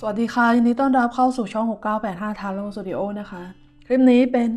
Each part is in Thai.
สวัสดีค่ะยินดีต้อนรับเข้าสู่ช่อง 6985ทาโร่สตูดิโอนะคะ คลิปนี้เป็น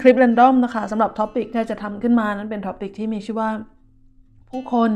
คลิปเรนดอมนะคะสำหรับท็อปิกที่จะทำขึ้นมานั้นเป็นท็อปิกที่มีชื่อว่า ผู้คน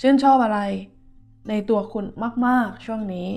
ชื่นชอบอะไรในตัวคุณมาก ๆ ช่วงนี้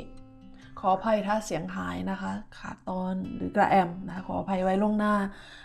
ขออภัยถ้าเสียงหายนะคะ ขาดตอนหรือกระแอมนะคะขออภัยไว้ล่วงหน้า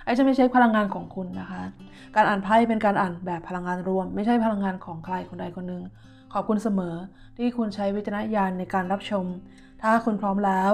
ไอ้จะไม่ใช่พลังงานของคุณนะคะ การอ่านไพ่เป็นการอ่านแบบพลังงานรวม ไม่ใช่พลังงานของใครคนใดคนหนึ่งขอบคุณเสมอที่คุณใช้วิจารณญาณในการรับชม ถ้าคุณพร้อมแล้ว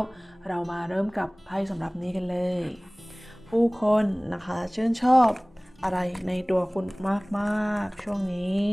เรามาเริ่มกับไพ่สำหรับนี้กันเลย ผู้คนนะคะชื่นชอบอะไรในตัวคุณมากๆ ช่วงนี้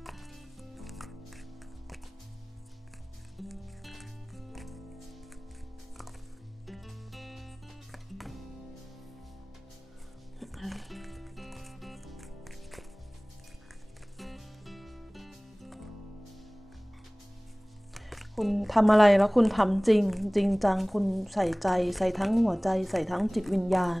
คุณทำอะไรแล้วคุณทำจริง จริงจังคุณใส่ใจ ใส่ทั้งหัวใจ ใส่ทั้งจิตวิญญาณ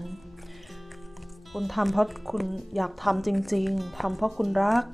คุณทำเพราะคุณอยากทำจริง ๆทำเพราะคุณรัก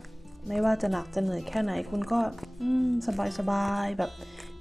ไม่ว่าจะหนักจะเหนื่อยแค่ไหน คุณก็สบายสบายๆแบบ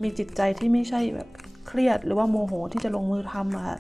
มีจิตใจที่ไม่ใช่แบบเครียดหรือว่าโมโหที่จะลงมือทำอะค่ะ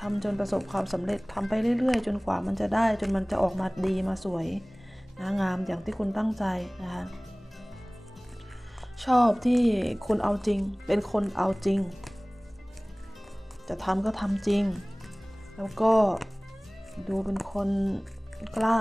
ทำจนประสบความสำเร็จทำไปเรื่อย ๆ จนกว่ามันจะได้ จนมันจะออกมาดีมาสวยนะงามอย่างที่คุณตั้งใจนะคะ ชอบที่คุณเอาจริง เป็นคนเอาจริง จะทำก็ทำจริง แล้วก็ดูเป็นคนกล้า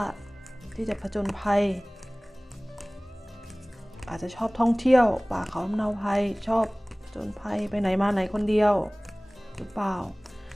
ที่จะผจญภัย อาจจะชอบท่องเที่ยวป่าเขาลำเนาภัยชอบผจญภัยไปไหนมาไหนคนเดียวหรือเปล่า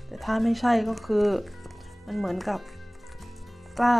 แต่ถ้าไม่ใช่ก็คือมันเหมือนกับกล้า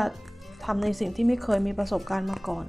ทำในสิ่งที่ไม่เคยมีประสบการณ์มาก่อน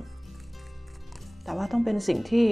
แต่ว่าต้องเป็นสิ่งที่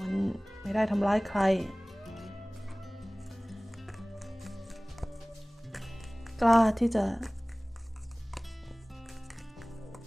มันไม่ได้ทำร้ายใคร กล้าที่จะ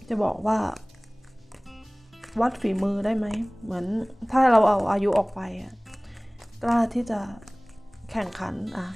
จะบอกว่า วัดฝีมือได้ไหม เหมือนถ้าเราเอาอายุออกไปอะกล้าที่จะแข่งขันอะ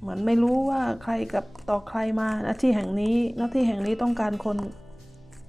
เหมือนไม่รู้ว่าใครกับต่อใครมาหน้าที่แห่งนี้หน้าที่แห่งนี้ต้องการคน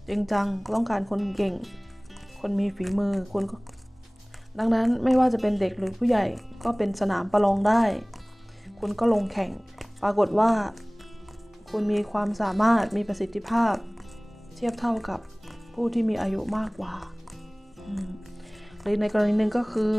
จริงจัง ต้องการคนเก่ง คนมีฝีมือคุณก็ ดังนั้นไม่ว่าจะเป็นเด็กหรือผู้ใหญ่ก็เป็นสนามประลองได้ คุณก็ลงแข่ง ปรากฏว่า คุณมีความสามารถมีประสิทธิภาพ เทียบเท่ากับผู้ที่มีอายุมากกว่าหรือในกรณีหนึ่งก็คือ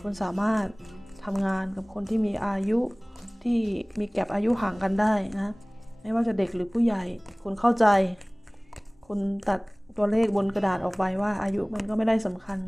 คุณสามารถทำงานกับคนที่มีอายุที่มีแก็บอายุห่างกันได้นะ ไม่ว่าจะเด็กหรือผู้ใหญ่ คุณเข้าใจ คุณตัดตัวเลขบนกระดาษออกไปว่าอายุมันก็ไม่ได้สำคัญ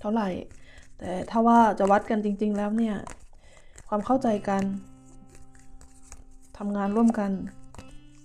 เท่าไหร่ แต่ถ้าว่าจะวัดกันจริง ๆ แล้วเนี่ย ความเข้าใจกันทำงานร่วมกัน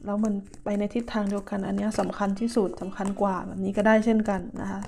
แล้วมันไปในทิศทางเดียวกัน อันนี้สำคัญที่สุดสำคัญกว่าแบบนี้ก็ได้เช่นกันนะคะ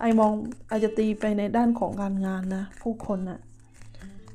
ไอมองไอจะตีไปในด้านของการงานนะ ผู้คนนะ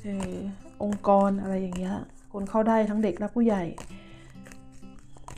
เออองค์กรอะไรอย่างเงี้ยคนเข้าได้ทั้งเด็กและผู้ใหญ่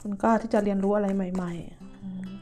คุณกล้าที่จะเรียนรู้อะไรใหม่ ๆ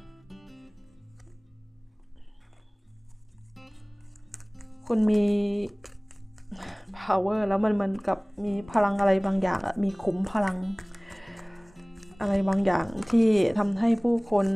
คุณมี power แล้วมันมันกับมีพลังอะไรบางอย่างอะมีขุมพลัง อะไรบางอย่างที่ทำให้ผู้คน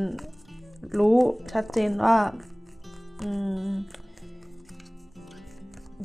รู้ชัดเจนว่าอืม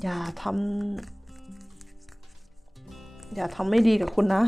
อย่าทำอย่าทำไม่ดีกับคุณนะ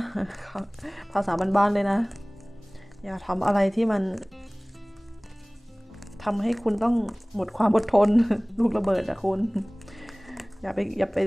ภาษาบ้านๆเลยนะ อย่าทำอะไรที่มัน ทำให้คุณต้องหมดความอดทน ลูกระเบิดอะคุณ อย่าไปอย่าไป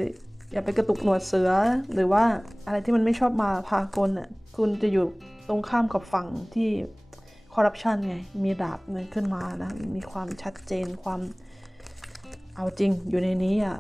อย่าไปกระตุกหนวดเสือ หรือว่าอะไรที่มันไม่ชอบมาพากลน่ะคุณจะอยู่ตรงข้ามกับฝั่งที่คอร์รัปชันไง มีดาบเงินขึ้นมานะ มีความชัดเจนความเอาจริงอยู่ในนี้อะ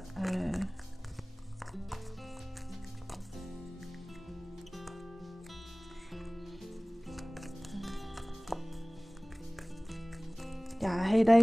อย่าให้ได้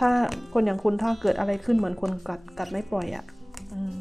ถ้าคนอย่างคุณถ้าเกิดอะไรขึ้นเหมือนคนกัดกัดไม่ปล่อยอะม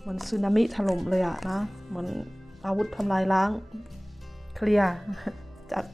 เหมือนสึนามิถล่มเลยอะนะเหมือนอาวุธทำลายล้าง เคลียร์จัด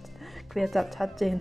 เคลียร์จัดชัดเจน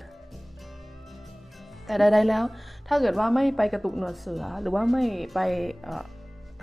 แต่ใดๆแล้ว ถ้าเกิดว่าไม่ไปกระตุกหนวดเสือ หรือว่าไม่ไปเอ่อ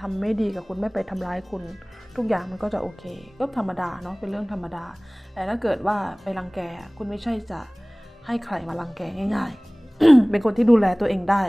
ทำไม่ดีกับคุณไม่ไปทำร้ายคุณ ทุกอย่างมันก็จะโอเค ก็ธรรมดาเนาะเป็นเรื่องธรรมดา แต่ถ้าเกิดว่าไปรังแกคุณไม่ใช่จะให้ใครมารังแกง่าย ๆ เป็นคนที่ดูแลตัวเองได้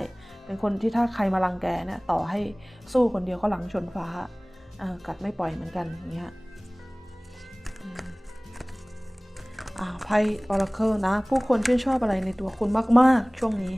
เป็นคนที่ถ้าใครมารังแกเนี่ยต่อให้สู้คนเดียวก็หลังชนฟ้ากัดไม่ปล่อยเหมือนกันอย่างเงี้ยอ่าไพ่ออร์เคิลนะ ผู้คนชื่นชอบอะไรในตัวคุณมาก ๆ ช่วงนี้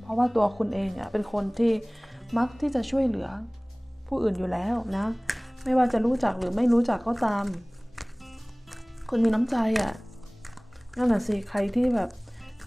เพราะว่าตัวคุณเองอะเป็นคนที่มักที่จะช่วยเหลือผู้อื่นอยู่แล้วนะ ไม่ว่าจะรู้จักหรือไม่รู้จักก็ตาม คุณมีน้ำใจอะนั่นแหละสิใครที่แบบ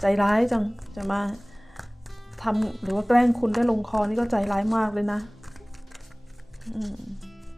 ใจร้ายจังจะมาทำหรือว่าแกล้งคุณได้ลงคอนี่ก็ใจร้ายมากเลยนะ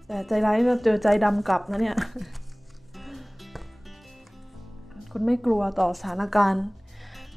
แต่ใจร้ายก็เจอใจดำกลับนะเนี่ย คุณไม่กลัวต่อสถานการณ์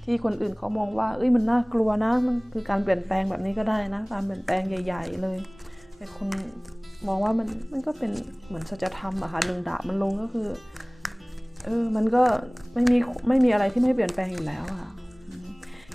ที่คนอื่นเขามองว่า เอ้ยมันน่ากลัวนะ มันคือการเปลี่ยนแปลงแบบนี้ก็ได้นะการเปลี่ยนแปลงใหญ่ ๆ เลย แต่คุณมองว่ามันมันก็เป็นเหมือนสัจธรรมอะค่ะหนึ่งดาบมันลงก็คือ เออ มันก็ไม่มีไม่มีอะไรที่ไม่เปลี่ยนแปลงอยู่แล้วอะ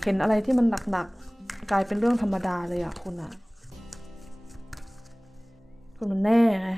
เห็นอะไรที่มันหนักๆกลายเป็นเรื่องธรรมดาเลยอะคุณอะคุณมันแน่ไง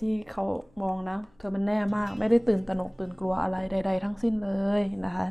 ที่เขามองนะ เธอมันแน่มาก ไม่ได้ตื่นตระหนกตื่นกลัวอะไรใด ๆ ทั้งสิ้นเลยนะคะ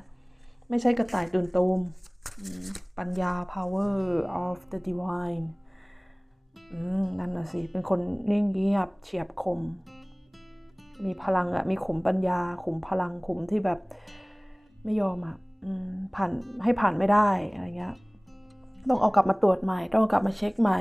ไม่ใช่กระต่ายตื่นตูมปัญญา power of the divine นั่นน่ะสิ เป็นคนนิ่งเงียบเฉียบคม มีพลังอะมีขุมปัญญา ขุมพลังขุมที่แบบไม่ยอมอะผ่านให้ผ่านไม่ได้อะไรเงี้ยต้องเอากลับมาตรวจใหม่ ต้องเอากลับมาเช็คใหม่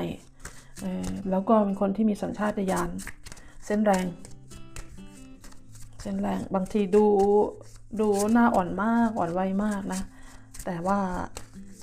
แล้วก็เป็นคนที่มีสัญชาตญาณเส้นแรง เส้นแรงบางทีดูดูหน้าอ่อนมากอ่อนไวมากนะ แต่ว่า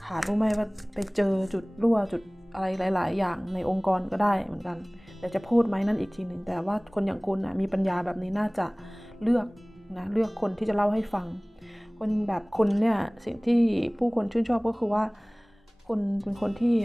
หารู้ไหมว่าไปเจอจุดรั่วจุดอะไรหลาย ๆ อย่างในองค์กรก็ได้เหมือนกัน แต่จะพูดไหมนั่นอีกทีหนึ่งแต่ว่าคนอย่างคุณนะมีปัญญาแบบนี้น่าจะเลือกนะเลือกคนที่จะเล่าให้ฟัง คนแบบคุณเนี่ยสิ่งที่ผู้คนชื่นชอบก็คือว่าคุณเป็นคนที่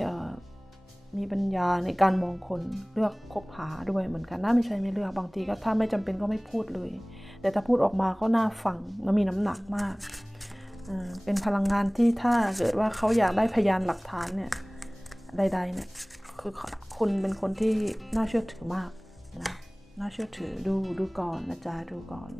มีปัญญาในการมองคนเลือกคบหาด้วยเหมือนกันน่าไม่ใช่ไม่เลือกบางทีก็ถ้าไม่จำเป็นก็ไม่พูดเลย แต่ถ้าพูดออกมาก็น่าฟังและมีน้ำหนักมากเป็นพลังงานที่ถ้าเกิดว่าเขาอยากได้พยานหลักฐานเนี่ยใดๆเนี่ยคือ คุณเป็นคนที่น่าเชื่อถือมากนะน่าเชื่อถือดูดูก่อนนะจ๊ะดูก่อน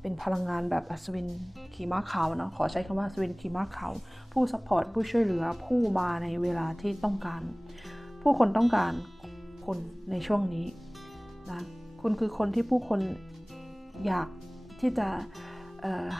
เป็นพลังงานแบบอัศวินขี่ม้าขาวเนาะขอใช้คำว่าอัศวินขี่ม้าขาวผู้ซัพพอร์ตผู้ช่วยเหลือผู้มาในเวลาที่ต้องการ ผู้คนต้องการคุณในช่วงนี้นะคุณคือคนที่ผู้คนอยากที่จะ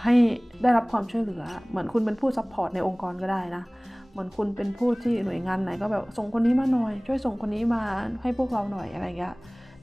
ให้ได้รับความช่วยเหลือ เหมือนคุณเป็นผู้ซัพพอร์ตในองค์กรก็ได้นะ เหมือนคุณเป็นผู้ที่หน่วยงานไหนก็แบบส่งคนนี้มาหน่อย ช่วยส่งคนนี้มาให้พวกเราหน่อยอะไรเงี้ย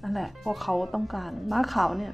นั่นแหละพวกเขาต้องการม้าขาวเนี่ย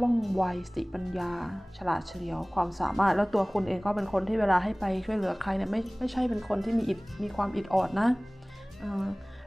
ว่องไวสติปัญญา ฉลาดเฉลียวความสามารถ แล้วตัวคุณเองก็เป็นคนที่เวลาให้ไปช่วยเหลือใครเนี่ยไม่ไม่ใช่เป็นคนที่มีอิดมีความอิดออดนะ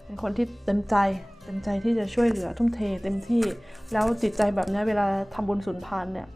เป็นคนที่เต็มใจเต็มใจที่จะช่วยเหลือทุ่มเทเต็มที่ แล้วจิตใจแบบเนี้ยเวลาทำบุญสุนทานเนี่ย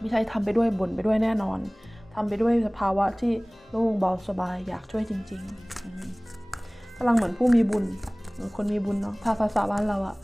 ไม่ใช่ทำไปด้วยบุญไปด้วยแน่นอน ทำไปด้วยสภาวะที่โล่งเบาสบายอยากช่วยจริงๆอืมพลังเหมือนผู้มีบุญเหมือนคนมีบุญเนาะถ้าภาษาบ้านเราอะ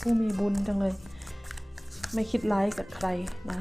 ผู้มีบุญจังเลย ไม่คิดร้ายกับใครนะ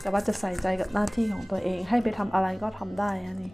แต่ว่าจะใส่ใจกับหน้าที่ของตัวเอง ให้ไปทำอะไรก็ทำได้นะนี่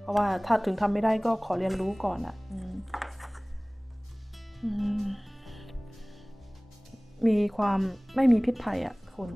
เพราะว่าถ้าถึงทำไม่ได้ก็ขอเรียนรู้ก่อนอะมีความไม่มีพิษภัยอะ่ะคุณ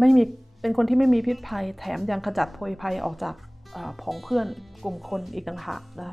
ไม่มี เป็นคนที่ไม่มีพิษภัยแถมยังขจัดโพยภัยออกจากอผองเพื่อนกลุ่มคนอีกต่างหากนะ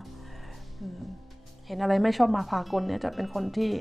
เห็นอะไรไม่ชอบมาพากลเนี่ยจะเป็นคนที่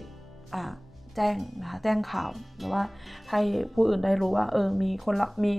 แจ้งนะคะแจ้งข่าวหรือว่าให้ผู้อื่นได้รู้ว่าเออมีคนละมี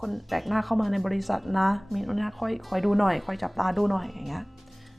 คนแปลกหน้าเข้ามาในบริษัทนะ มีโน่นนะคอยคอยดูหน่อย คอยจับตาดูหน่อยอย่างเงี้ย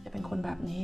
จะเป็นคนแบบนี้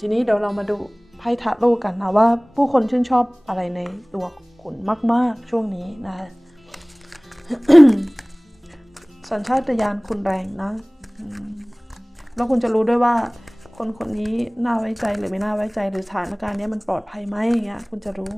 ทีนี้เดี๋ยวเรามาดูไพ่ทาโร่กันนะว่าผู้คนชื่นชอบอะไรในตัวขุนมาก ๆ ช่วงนี้นะ สัญชาตญาณคุณแรงนะแล้วคุณจะรู้ด้วยว่า คนคนนี้น่าไว้ใจหรือไม่น่าไว้ใจหรือสถานการณ์นี้มันปลอดภัยไหมอย่างเงี้ยคุณจะรู้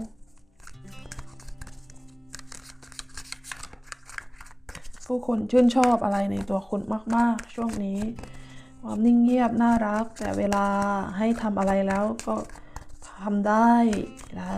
ผู้คนชื่นชอบอะไรในตัวคุณมาก ๆ ช่วงนี้ ความนิ่งเงียบน่ารัก แต่เวลาให้ทำอะไรแล้วก็ทำได้นะ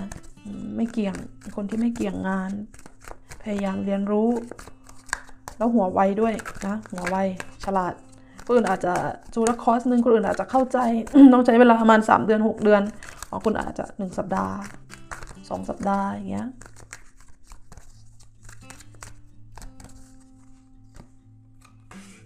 ไม่เกี่ยงคนที่ไม่เกี่ยงงาน พยายามเรียนรู้ แล้วหัวไวด้วยนะ หัวไวฉลาดคนอื่นอาจจะจูละคอร์สหนึ่งคนอื่นอาจจะเข้าใจ ต้องใช้เวลาประมาณ 3 เดือน 6 เดือนของคุณอาจจะ 1 สัปดาห์ 2 สัปดาห์อย่างเงี้ย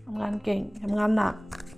ทำงานเก่งทำงานหนัก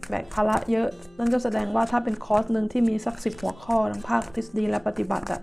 แบกภาระเยอะ นั่นก็แสดงว่าถ้าเป็นคอร์สหนึ่งที่มีสักสิบหัวข้อทั้งภาคทฤษฎีและปฏิบัติอะ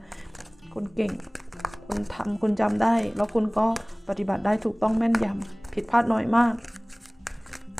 คุณเก่ง คุณทำคุณจำได้ แล้วคุณก็ปฏิบัติได้ถูกต้องแม่นยำผิดพลาดน้อยมาก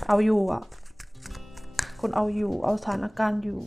เอาอยู่อะ คุณเอาอยู่เอาสถานการณ์อยู่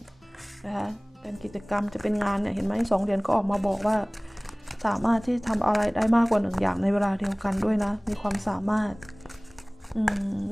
นะคะเป็นกิจกรรมจะเป็นงานเนี่ยเห็นไหมสองเดือนก็ออกมาบอกว่า สามารถที่ทำอะไรได้มากกว่าหนึ่งอย่างในเวลาเดียวกันด้วยนะ มีความสามารถ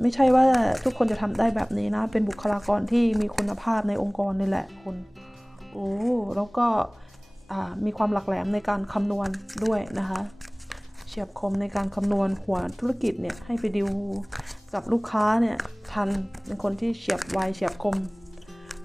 ไม่ใช่ว่าทุกคนจะทำได้แบบนี้นะ เป็นบุคลากรที่มีคุณภาพในองค์กรนี่แหละคุณโอ้แล้วก็ มีความหลักแหลมในการคำนวณด้วยนะคะเฉียบคมในการคำนวณหัวธุรกิจเนี่ยให้ไปดิวกับลูกค้าเนี่ยทันเป็นคนที่เฉียบไวเฉียบคม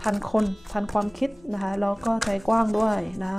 ทันคนทันความคิดนะคะแล้วก็ใจกว้างด้วยนะ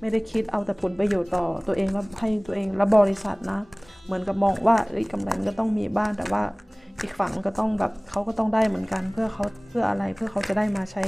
ไม่ได้คิดเอาแต่ผลประโยชน์ต่อตัวเองแล้วให้ตัวเองและบริษัทนะ เหมือนกับมองว่าเอ้ยกำไรมันก็ต้องมีบ้างแต่ว่า อีกฝั่งก็ต้องแบบเขาก็ต้องได้เหมือนกันเพื่อเขาเพื่ออะไรเพื่อเขาจะได้มาใช้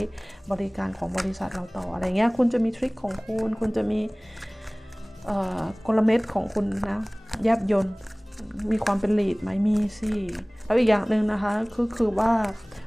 บริการของบริษัทเราต่ออะไรเงี้ยคุณจะมีทริคของคุณ คุณจะมีกลเม็ดของคุณนะแยบยนต์มีความเป็นลีดไหมมีสิแล้วอีกอย่างหนึ่งนะคะคือคือว่า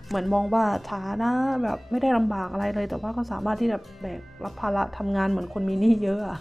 เหมือนมองว่าฐานะแบบไม่ได้ลำบากอะไรเลย แต่ว่าก็สามารถที่จะแบกรับภาระทำงานเหมือนคนมีหนี้เยอะอะ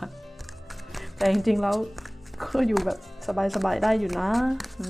แต่จริงๆแล้วก็อยู่แบบสบายๆได้อยู่นะอื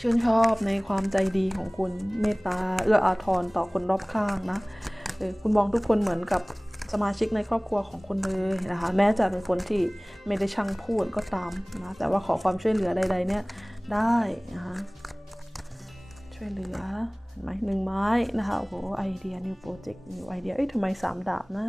ชื่นชอบในความใจดีของคุณเมตตาเอื้ออาทรต่อคนรอบข้างนะเออคุณมองทุกคนเหมือนกับสมาชิกในครอบครัวของคุณเลยนะคะ แม้จะเป็นคนที่ไม่ได้ช่างพูดก็ตามนะแต่ว่าขอความช่วยเหลือใด ๆ เนี่ยได้นะคะช่วยเหลือเห็นไหมหนึ่งไม้นะคะโอ้โหไอเดีย new project new idea เอ้ยทำไมสามดาบนะ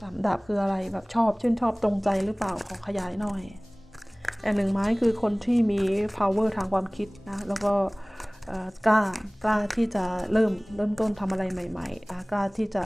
สามดาบคืออะไรแบบชอบชื่นชอบตรงใจหรือเปล่าขอขยายหน่อย แต่หนึ่งไม้คือคนที่มี power ทางความคิดนะแล้วก็กล้ากล้าที่จะเริ่มเริ่มต้นทำอะไรใหม่ๆอะกล้าที่จะ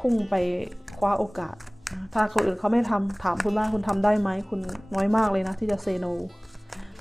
พุ่งไปคว้าโอกาสนะถ้าคนอื่นเขาไม่ทำถามคุณว่าคุณทำได้ไหมคุณน้อยมากเลยนะ ที่จะเซโน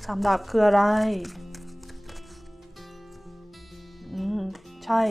สามดาบคืออะไรอืมใช่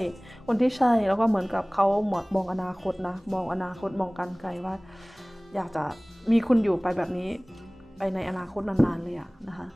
คนที่ใช่แล้วก็เหมือนกับเขาหมดมองอนาคตนะ มองอนาคตมองการไกลว่า อยากจะมีคุณอยู่ไปแบบนี้ ไปในอนาคตนานๆเลยอะนะคะ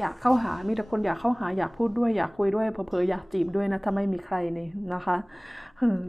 อยากเข้าหา มีแต่คนอยากเข้าหา อยากพูดด้วย อยากคุยด้วย เผลอๆ อยากจีบด้วยนะ ถ้าไม่มีใครนี่นะคะ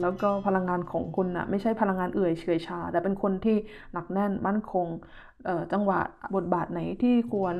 แล้วก็พลังงานของคุณอะไม่ใช่พลังงานเอื่อยเฉยชา แต่เป็นคนที่หนักแน่นมั่นคง จังหวะบทบาทไหนที่ควร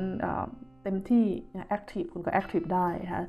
เต็มที่แอคทีฟคุณก็แอคทีฟได้ค่ะ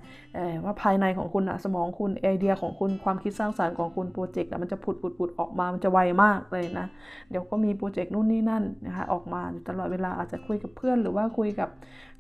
ว่าภายในของคุณอะสมองคุณไอเดียของคุณความคิดสร้างสรรค์ของคุณโปรเจกต์มันจะผุดผุดผุดออกมา มันจะไวมากเลยนะ เดี๋ยวก็มีโปรเจกต์นู่นนี่นั่นนะคะออกมาอยู่ตลอดเวลาอาจจะคุยกับเพื่อน หรือว่าคุยกับ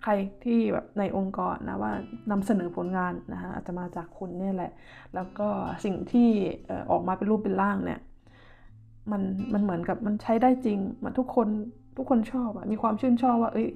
ใครที่แบบในองค์กรนะว่านำเสนอผลงานนะคะอาจจะมาจากคุณเนี่ยแหละ แล้วก็สิ่งที่ออออกมาเป็นรูปเป็นร่างเนี่ยมันมันเหมือนกับมันใช้ได้จริงมันทุกคนทุกคนชอบอะมีความชื่นชอบว่าเอ้ย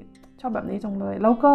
ชอบแบบนี้จังเลย แล้วก็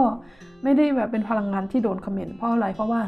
ไม่ได้แบบเป็นพลังงานที่โดนคอมเมนต์เพราะอะไร เพราะว่า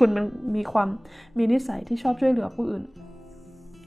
คุณมันมีความมีนิสัยที่ชอบช่วยเหลือผู้อื่น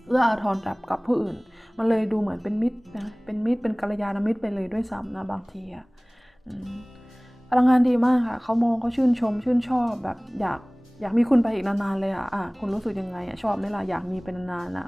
เอื้ออาทรกับกับผู้อื่น มันเลยดูเหมือนเป็นมิตรนะเป็นมิตรเป็นกัลยาณมิตรไปเลยด้วยซ้ำนะบางทีอะพลังงานดีมากค่ะเขามองเขาชื่นชม ชื่นชอบแบบอยากอยากมีคุณไปอีกนานๆเลยอะอะคุณรู้สึกยังไงอะชอบไหมล่ะอยากมีเป็นนานๆอะ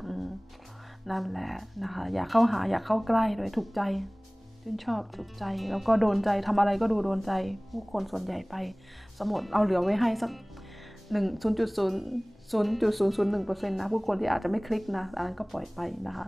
นั่นแหละนะคะ อยากเข้าหาอยากเข้าใกล้โดยถูกใจ ชื่นชอบถูกใจ แล้วก็โดนใจทำอะไรก็ดูโดนใจ ผู้คนส่วนใหญ่ไป สมมติเอาเหลือไว้ให้สักหนึ่งศูนย์จุดศูนย์ศูนย์จุดศูนย์ศูนย์หนึ่งเปอร์เซ็นต์นะผู้คนที่อาจจะไม่คลิกนะอันนั้นก็ปล่อยไปนะคะ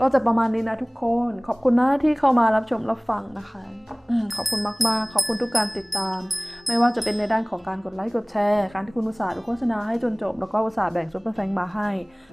ก็จะประมาณนี้นะทุกคน ขอบคุณนะที่เข้ามารับชมรับฟังนะคะอขอบคุณมากๆ ขอบคุณทุกการติดตาม ไม่ว่าจะเป็นในด้านของการกดไลค์กดแชร์การที่คุณอุตส่าห์ดูโฆษณาให้จนจบ แล้วก็อุตส่าห์แบ่งซุปเปอร์แฟงมาให้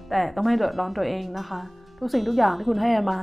แต่ต้องไม่เดือดร้อนตัวเองนะคะ ทุกสิ่งทุกอย่างที่คุณให้มา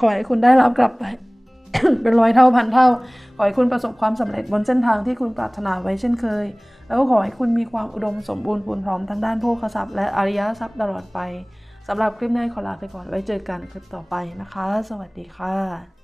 ขอให้คุณได้รับกลับไป เป็นร้อยเท่าพันเท่า ขอให้คุณประสบความสำเร็จบนเส้นทางที่คุณปรารถนาไว้เช่นเคย แล้วก็ขอให้คุณมีความอุดมสมบูรณ์พูนพร้อมทั้งด้านโภคทรัพย์และอริยทรัพย์ตลอดไปสำหรับคลิปนี้ขอลาไปก่อนไว้เจอกันคลิปต่อไปนะคะ สวัสดีค่ะ